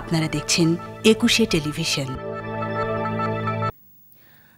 আপনারা দেখছেন একুশে টেলিভিশন।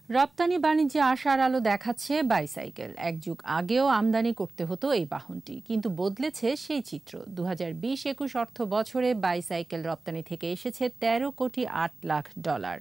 রপ্তানি বাণিজ্যে আশার আলো দেখাচ্ছে বাইসাইকেল। এক যুগ আগেও আমদানি করতে হতো এই বাহনটি, কিন্তু বদলেছে সেই চিত্র। দু হাজার বিশ একুশ অর্থ বছরে বাইসাইকেল রপ্তানি থেকে এসেছে ১৩ কোটি আট লাখ ডলার।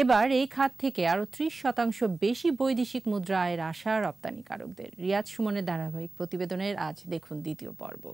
এবার এই খাত থেকে আরও ত্রিশ শতাংশ বেশি বৈদেশিক মুদ্রা আয়ের আশা রপ্তানিকারকদের। রিয়াজ সুমনের ধারাবাহিক প্রতিবেদনের আজ দেখুন দ্বিতীয় পর্ব।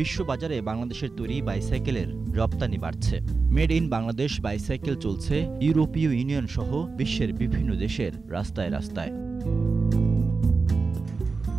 বিশ্ববাজারে বাংলাদেশের তৈরি বাইসাইকেলের রপ্তানি বাড়ছে। মেড ইন বাংলাদেশ বাইসাইকেল চলছে ইউরোপীয় ইউনিয়ন সহ বিশ্বের বিভিন্ন দেশের রাস্তায় রাস্তায়।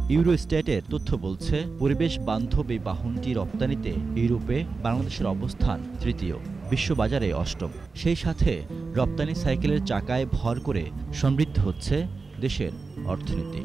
ইউরোস্টেটের তথ্য বলছে, পরিবেশ বান্ধব এই বাহনটি রপ্তানিতে ইউরোপে বাংলাদেশের অবস্থান তৃতীয়, বিশ্ববাজারে অষ্টম। সেই সাথে রপ্তানি সাইকেলের চাকায় ভর করে সমৃদ্ধ হচ্ছে দেশের অর্থনীতি।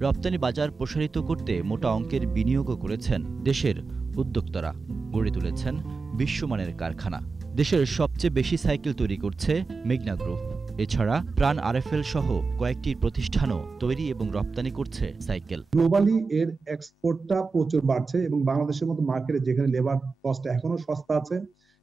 রপ্তানি বাজার প্রসারিত করতে মোটা অঙ্কের বিনিয়োগও করেছেন দেশের উদ্যোক্তারা। গড়ে তুলেছেন বিশ্বমানের কারখানা। দেশের সবচেয়ে বেশি সাইকেল তৈরি করছে মেঘনা গ্রুপ। এছাড়া প্রাণ আরএফএল সহ কয়েকটি প্রতিষ্ঠানও তৈরি এবং রপ্তানি করছে সাইকেল। গ্লোবালি এর এক্সপোর্টটা প্রচুর বাড়ছে এবং বাংলাদেশের মতো মার্কেটে যেখানে লেবার কস্ট এখনও সস্তা আছে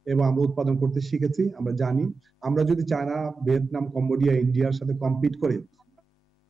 এবং আমরা উৎপাদন করতে শিখেছি, আমরা জানি। আমরা যদি চায়না, ভিয়েতনাম, কম্বোডিয়া, ইন্ডিয়ার সাথে কম্পিট করে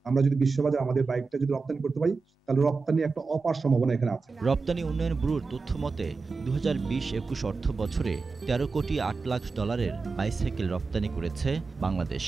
আমরা যদি বিশ্ববাজারে আমাদের বাইকটা যদি রপ্তানি করতে পারি, তাহলে রপ্তানি একটা অপার সম্ভাবনা এখানে আছে। রপ্তানি উন্নয়ন ব্যুরোর তথ্য মতে দু হাজার বিশ একুশ অর্থ বছরে তেরো কোটি আট লাখ ডলারের বাইসাইকেল রপ্তানি করেছে বাংলাদেশ।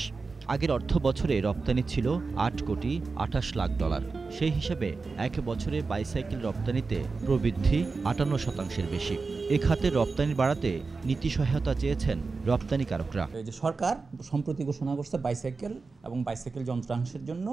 আগের অর্থ বছরে রপ্তানি ছিল আট কোটি আঠাশ লাখ ডলার। সেই হিসাবে এক বছরে বাইসাইকেল রপ্তানিতে প্রবৃদ্ধি আটান্ন শতাংশের বেশি। এ খাতে রপ্তানি বাড়াতে নীতি সহায়তা চেয়েছেন রপ্তানিকারকরা। যে সরকার সম্প্রতি ঘোষণা করছে বাইসাইকেল এবং বাইসাইকেল যন্ত্রাংশের জন্য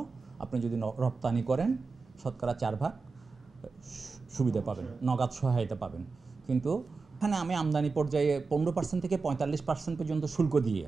আপনি যদি রপ্তানি করেন শতকরা চার ভাগ, সুবিধা পাবেন, নগদ সহায়তা পাবেন। কিন্তু এখানে আমি আমদানি পর্যায়ে পনেরো পার্সেন্ট থেকে পঁয়তাল্লিশ পার্সেন্ট পর্যন্ত শুল্ক দিয়ে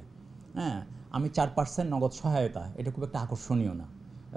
হ্যাঁ আমি চার পার্সেন্ট নগদ সহায়তা এটা খুব একটা আকর্ষণীয় না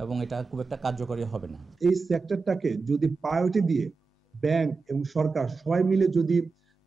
এবং এটা খুব একটা কার্যকরী হবে না। এই সেক্টরটাকে যদি প্রায়োরিটি দিয়ে ব্যাংক এবং সরকার সবাই মিলে যদি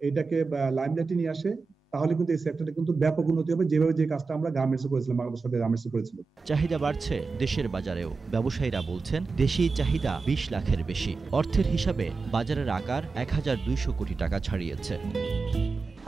এটাকে লাইমলাইটে নিয়ে আসে তাহলে কিন্তু এই সেক্টরটা কিন্তু ব্যাপক উন্নতি হবে। যেভাবে যে কাজটা আমরা গার্মেন্টসে করেছিলাম বাংলাদেশ সরকার গার্মেন্টসে করেছিল। চাহিদা বাড়ছে দেশের বাজারেও। ব্যবসায়ীরা বলছেন দেশি চাহিদা বিশ লাখের বেশি। অর্থের হিসাবে বাজারের আকার এক হাজার দুইশো কোটি টাকা ছাড়িয়েছে।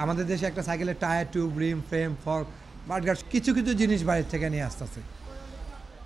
আমাদের দেশে একটা সাইকেলের tyre tube rim frame fork বাটগার্ড কিছু কিছু জিনিস বাইরের থেকে নিয়ে আসতে আসতেছে।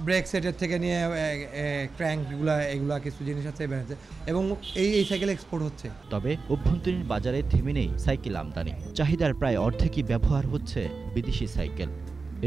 ব্রেক সেটের থেকে নিয়ে ক্র্যাঙ্কগুলা, এগুলা কিছু জিনিস আছে বেরোচ্ছে এবং এই এই সাইকেল এক্সপোর্ট হচ্ছে। তবে অভ্যন্তরীণ বাজারে থেমে নেই সাইকেল আমদানি। চাহিদার প্রায় অর্ধেকই ব্যবহার হচ্ছে বিদেশি সাইকেল।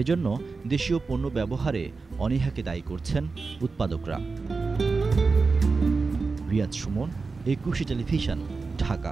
এজন্য দেশীয় পণ্য ব্যবহারে অনীহাকে দায়ী করছেন উৎপাদকরা। রিয়াজ সুমন, একুশে টেলিভিশন, ঢাকা।